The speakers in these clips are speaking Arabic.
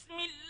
بسم الله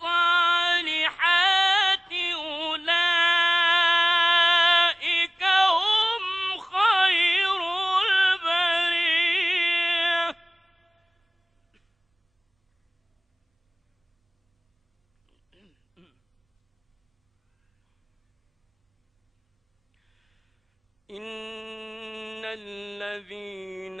إن الذين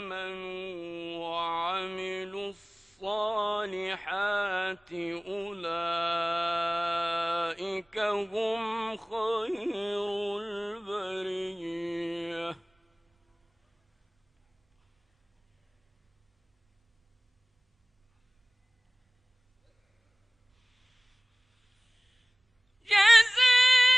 آمنوا وعملوا الصالحات أولئك هم خير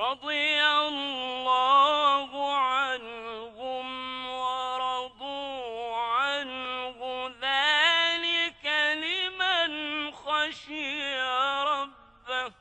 رضي الله عنهم ورضوا عنه ذلك لمن خشي ربه.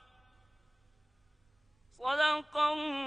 صدق الله